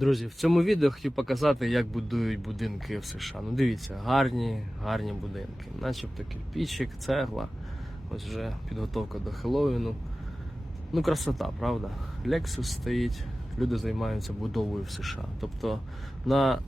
Друзі, в цьому відео хотів показати, як будують будинки в США. Ну дивіться, гарні, гарні будинки. Начебто кирпичик, цегла. Ось вже підготовка до Хеллоуіну. Ну, красота, правда? Lexus стоїть, люди займаються будовою в США. Тобто на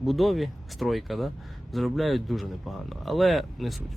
будові стройка да, заробляють дуже непогано, але не суть.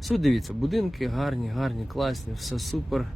Суть дивіться, будинки гарні, гарні, класні, все супер.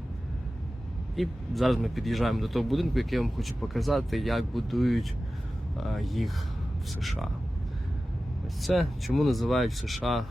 І зараз ми під'їжджаємо до того будинку, який я вам хочу показати, як будують їх в США. Ось це чому називають в США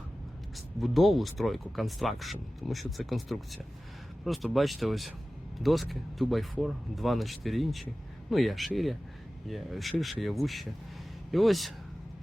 будову, стройку, construction, тому що це конструкція. Просто бачите, ось доски 2x4, 2 на 4 інчі. Ну, є ширі, є ширше, є вуще. І ось,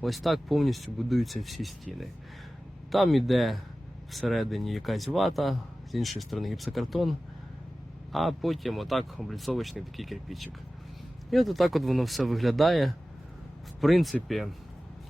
ось так повністю будуються всі стіни. Там іде всередині якась вата, з іншої сторони гіпсокартон, а потім отак обліцовочний такий кирпичик. І от отак от воно все виглядає. В принципі,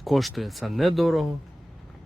коштує це недорого,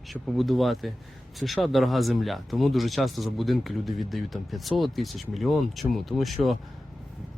щоб побудувати. В США дорога земля, тому дуже часто за будинки люди віддають там 500 тисяч, мільйон. Чому? Тому що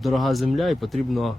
дорога земля і потрібно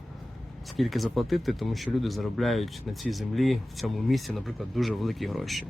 скільки заплатити, тому що люди заробляють на цій землі в цьому місці, наприклад, дуже великі гроші.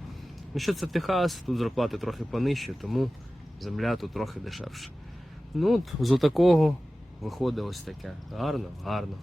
Ну що це Техас, тут зарплати трохи понижче, тому земля тут трохи дешевше. Ну, от з отакого виходить ось таке. Гарно, гарно.